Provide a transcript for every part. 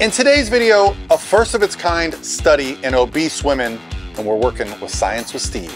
In today's video, a first of its kind study in obese women, and we're working with Science with Steve.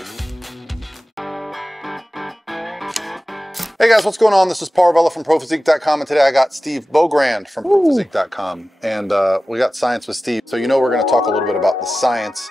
Hey guys, what's going on? This is Paul Revelia from ProPhysique.com, and today I got Steve Beaugrand from ProPhysique.com, and uh, we got Science with Steve. So you know we're going to talk a little bit about the science,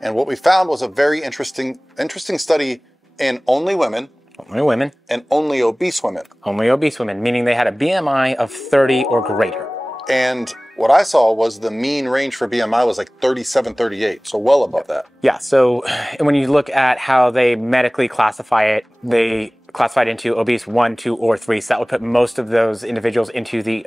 and what we found was a very interesting, interesting study in only women Only women, and only obese women. only obese women, meaning they had a BMI of 30 or greater. And what I saw was the mean range for BMI was like 37, 38, so well above that. Yeah, so when you look at how they medically classify it, they classified into obese one, two, or three. So that would put most of those individuals into the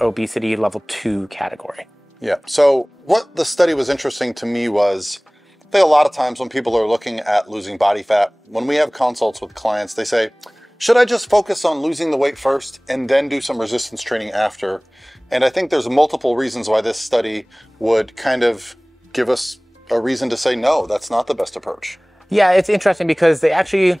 obesity level two category. Yeah. So what the study was interesting to me was I think a lot of times when people are looking at losing body fat, when we have consults with clients, they say, should I just focus on losing the weight first and then do some resistance training after? And I think there's multiple reasons why this study would kind of give us a reason to say, no, that's not the best approach. Yeah, it's interesting because they actually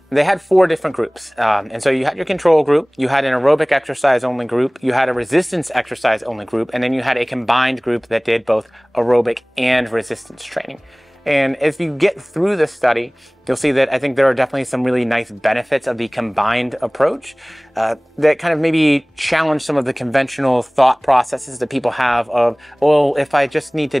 they had four different groups, um, and so you had your control group, you had an aerobic exercise only group, you had a resistance exercise only group, and then you had a combined group that did both aerobic and resistance training. And if you get through the study, you'll see that I think there are definitely some really nice benefits of the combined approach uh, that kind of maybe challenge some of the conventional thought processes that people have of, well, if I just need to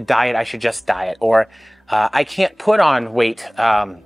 diet, I should just diet, or uh, I can't put on weight um,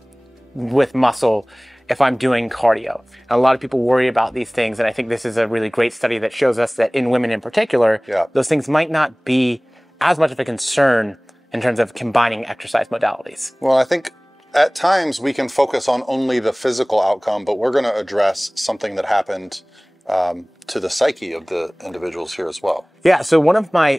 with muscle if I'm doing cardio. And a lot of people worry about these things, and I think this is a really great study that shows us that in women in particular, Yeah. those things might not be as much of a concern in terms of combining exercise modalities. Well, I think at times we can focus on only the physical outcome, but we're going to address something that happened um, to the psyche of the individuals here as well. Yeah, so one of my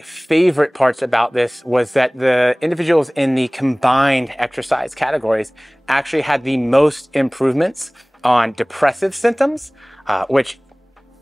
favorite parts about this was that the individuals in the combined exercise categories actually had the most improvements on depressive symptoms, uh, which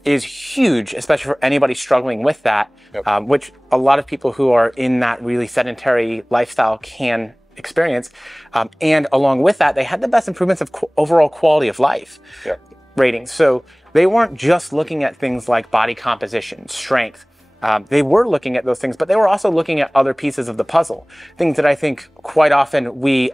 is huge, especially for anybody struggling with that, Yep. um, which a lot of people who are in that really sedentary lifestyle can experience. Um, and along with that, they had the best improvements of qu- overall quality of life Yeah. ratings. So they weren't just looking at things like body composition, strength. Um, they were looking at those things, but they were also looking at other pieces of the puzzle. Things that I think quite often we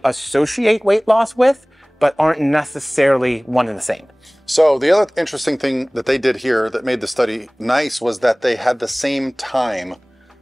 associate weight loss with, but aren't necessarily one and the same. So the other interesting thing that they did here that made the study nice was that they had the same time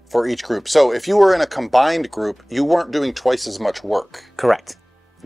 for each group. So if you were in a combined group, you weren't doing twice as much work Correct.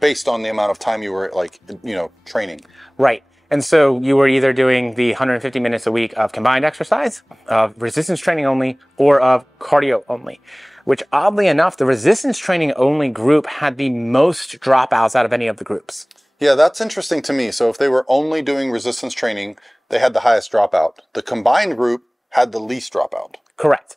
based on the amount of time you were like, you know, training. Right. And so you were either doing the 150 minutes a week of combined exercise, of resistance training only, or of cardio only. Which oddly enough, the resistance training only group had the most dropouts out of any of the groups. Yeah, that's interesting to me. So if they were only doing resistance training, they had the highest dropout. The combined group had the least dropout. Correct.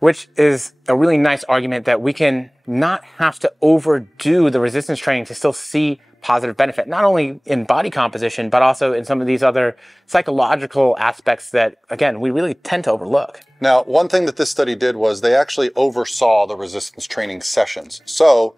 Which is a really nice argument that we can not have to overdo the resistance training to still see positive benefit, not only in body composition, but also in some of these other psychological aspects that, again, we really tend to overlook. Now, one thing that this study did was they actually oversaw the resistance training sessions. So,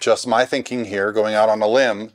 just my thinking here, going out on a limb,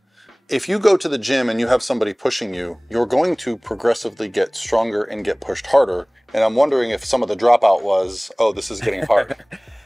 if you go to the gym and you have somebody pushing you, you're going to progressively get stronger and get pushed harder. And I'm wondering if some of the dropout was, oh, this is getting hard.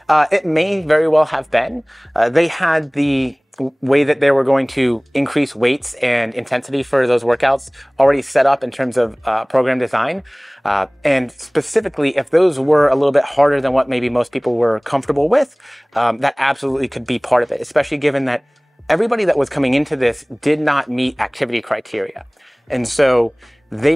Uh, it may very well have been. Uh, they had the way that they were going to increase weights and intensity for those workouts already set up in terms of uh, program design. Uh, and specifically, if those were a little bit harder than what maybe most people were comfortable with, um, that absolutely could be part of it, especially given that everybody that was coming into this did not meet activity criteria. And so they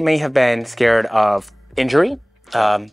may have been scared of injury. Um,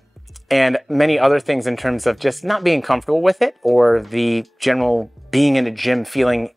and many other things in terms of just not being comfortable with it or the general being in a gym feeling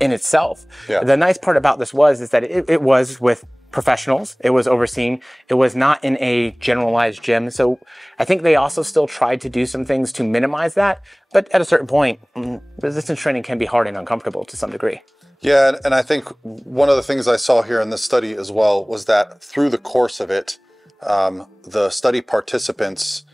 in itself. Yeah. The nice part about this was is that it, it was with professionals. It was overseen. It was not in a generalized gym. So I think they also still tried to do some things to minimize that. But at a certain point, mm, resistance training can be hard and uncomfortable to some degree. Yeah, and- and I think one of the things I saw here in this study as well was that through the course of it, um, the study participants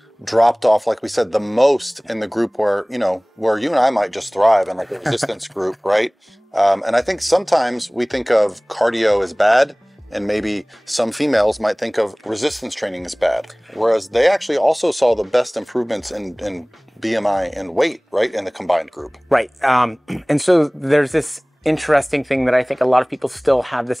dropped off, like we said, the most in the group where you know where you and I might just thrive in, like a resistance group, right? Um, and I think sometimes we think of cardio as bad, And maybe some females might think of resistance training as bad, whereas they actually also saw the best improvements in, in BMI and weight, right, in the combined group. Right. Um, and so there's this interesting thing that I think a lot of people still have this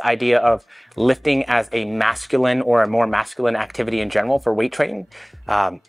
idea of lifting as a masculine or a more masculine activity in general for weight training. Um,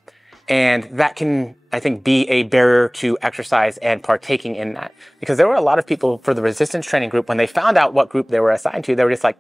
and that can, I think, be a barrier to exercise and partaking in that. Because there were a lot of people for the resistance training group, when they found out what group they were assigned to, they were just like,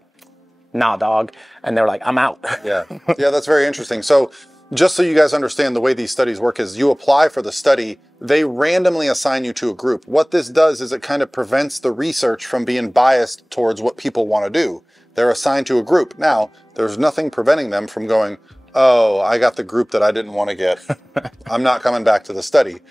nah, dog. And they're like, I'm out. Yeah. Yeah, that's very interesting. So, just so you guys understand the way these studies work is you apply for the study, they randomly assign you to a group. What this does is it kind of prevents the research from being biased towards what people want to do. They're assigned to a group. Now, there's nothing preventing them from going, oh, I got the group that I didn't want to get. I'm not coming back to the study.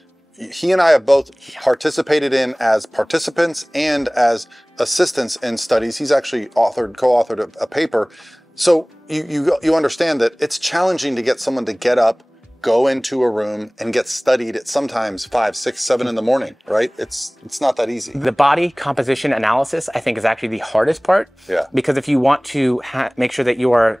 He and I have both participated in as participants and as assistants in studies. He's actually authored, co-authored a, a paper. So you, you, you understand that it's challenging to get someone to get up go into a room and get studied at sometimes five, six, seven in the morning, right? It's it's not that easy. The body composition analysis, I think, is actually the hardest part. Yeah. Because if you want to ha- make sure that you are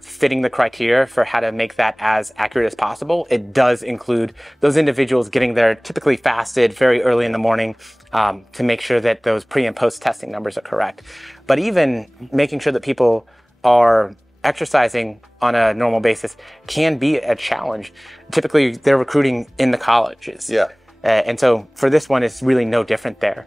fitting the criteria for how to make that as accurate as possible, it does include those individuals getting there typically fasted very early in the morning um, to make sure that those pre and post testing numbers are correct. But even making sure that people are exercising on a normal basis can be a challenge. Typically, they're recruiting in the colleges. Yeah. Uh, and so for this one, it's really no different there.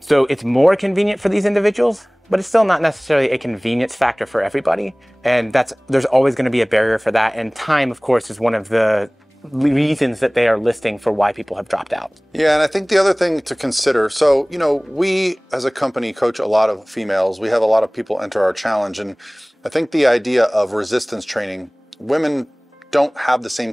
So it's more convenient for these individuals, but it's still not necessarily a convenience factor for everybody. And that's there's always going to be a barrier for that. And time, of course, is one of the reasons that they are listing for why people have dropped out. Yeah, and I think the other thing to consider, so, you know, we as a company coach a lot of females. We have a lot of people enter our challenge and I think the idea of resistance training, women don't have the same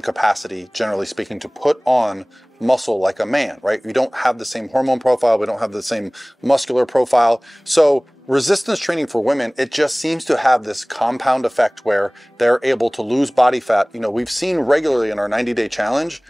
capacity, generally speaking, to put on muscle like a man, right? We don't have the same hormone profile, we don't have the same muscular profile. So resistance training for women, it just seems to have this compound effect where they're able to lose body fat. You know, we've seen regularly in our 90 day challenge,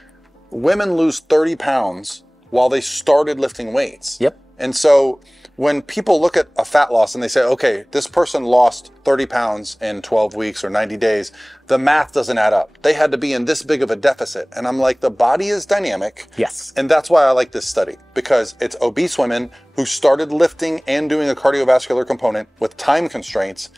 women lose 30 pounds while they started lifting weights. Yep. And so when people look at a fat loss and they say, okay, this person lost 30 pounds in 12 weeks or 90 days, the math doesn't add up. They had to be in this big of a deficit. And I'm like, the body is dynamic. Yes. And that's why I like this study because it's obese women who started lifting and doing a cardiovascular component with time constraints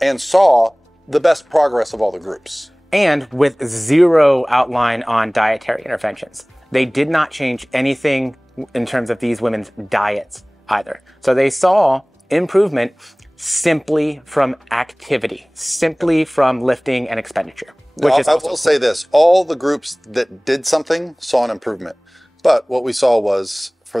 and saw the best progress of all the groups. And with zero outline on dietary interventions. They did not change anything in terms of these women's diets either. So they saw improvement simply from activity, simply from lifting and expenditure. Which I'll, is I will say this all the groups that did something saw an improvement. But what we saw was for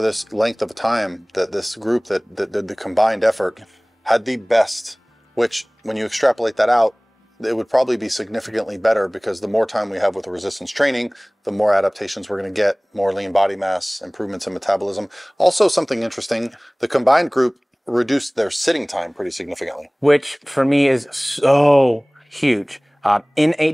this length of time that this group that, that did the combined effort had the best, which when you extrapolate that out, it would probably be significantly better because the more time we have with resistance training, the more adaptations we're going to get, more lean body mass, improvements in metabolism. Also, something interesting, the combined group reduced their sitting time pretty significantly. which for me is so huge. Uh, in a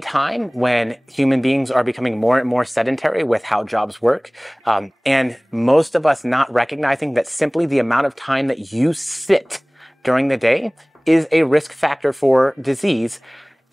time when human beings are becoming more and more sedentary with how jobs work, um, and most of us not recognizing that simply the amount of time that you sit during the day is a risk factor for disease,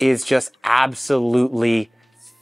is just absolutely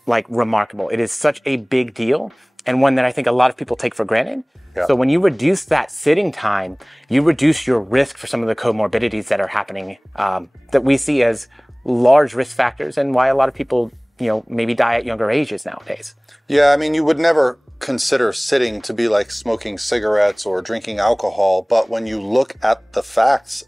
like remarkable. It is such a big deal and one that I think a lot of people take for granted. Yeah. So when you reduce that sitting time, you reduce your risk for some of the comorbidities that are happening um, that we see as large risk factors and why a lot of people, you know, maybe die at younger ages nowadays. Yeah, I mean, you would never consider sitting to be like smoking cigarettes or drinking alcohol, but when you look at the facts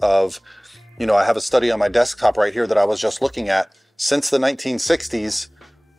of, you know, I have a study on my desktop right here that I was just looking at. Since the 1960s,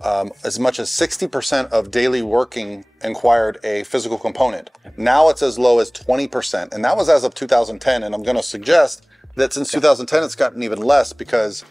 um, as much as 60% of daily working inquired a physical component. Now it's as low as 20%, and that was as of 2010. And I'm going to suggest that since 2010, it's gotten even less because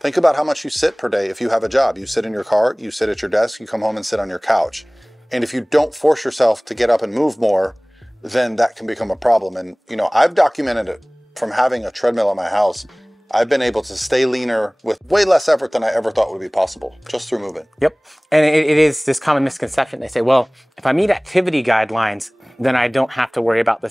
Think about how much you sit per day if you have a job. You sit in your car, you sit at your desk, you come home and sit on your couch. And if you don't force yourself to get up and move more, then that can become a problem. And, you know, I've documented it from having a treadmill at my house. I've been able to stay leaner with way less effort than I ever thought would be possible just through moving. Yep. And it, it is this common misconception. They say, well, if I meet activity guidelines, then I don't have to worry about the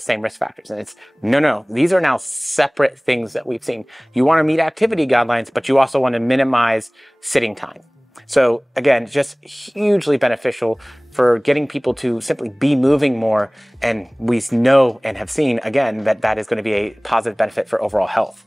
same risk factors. And it's no, no, these are now separate things that we've seen. You want to meet activity guidelines, but you also want to minimize sitting time. So again, just hugely beneficial for getting people to simply be moving more. And we know and have seen again that that is going to be a positive benefit for overall health.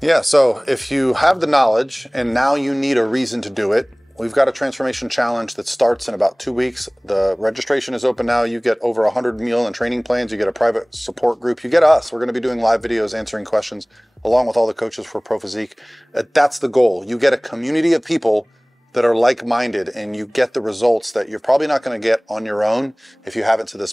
Yeah, so if you have the knowledge and now you need a reason to do it, we've got a transformation challenge that starts in about two weeks. The registration is open now. You get over 100 meal and training plans. You get a private support group. You get us. We're going to be doing live videos answering questions along with all the coaches for Pro Physique. Uh, that's the goal. You get a community of people that are like-minded and you get the results that you're probably not going to get on your own if you haven't to this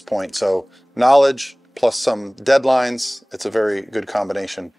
point. So knowledge plus some deadlines, it's a very good combination.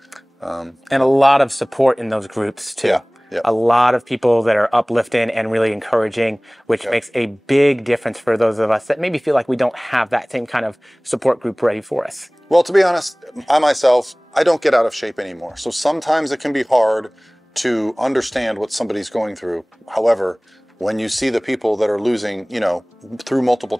Um, and a lot of support in those groups too. Yeah. Yep. A lot of people that are uplifting and really encouraging, which yep. makes a big difference for those of us that maybe feel like we don't have that same kind of support group ready for us. Well, to be honest, I myself, I don't get out of shape anymore. So sometimes it can be hard to understand what somebody's going through. However, when you see the people that are losing, you know, through multiple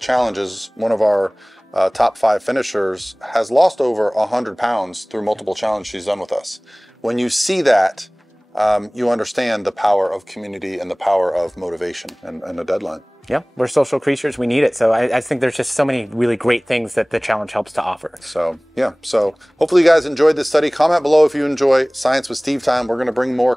challenges, one of our uh, top five finishers has lost over 100 pounds through multiple challenges she's done with us. When you see that, um, you understand the power of community and the power of motivation and, and a deadline. Yeah, we're social creatures. We need it. So I, I, think there's just so many really great things that the challenge helps to offer. So yeah, so hopefully you guys enjoyed this study. Comment below if you enjoy Science with Steve time. We're going to bring more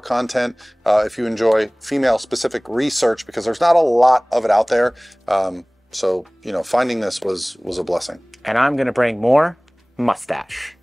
content uh, if you enjoy female specific research because there's not a lot of it out there. Um, so you know, finding this was was a blessing. And I'm going to bring more mustache.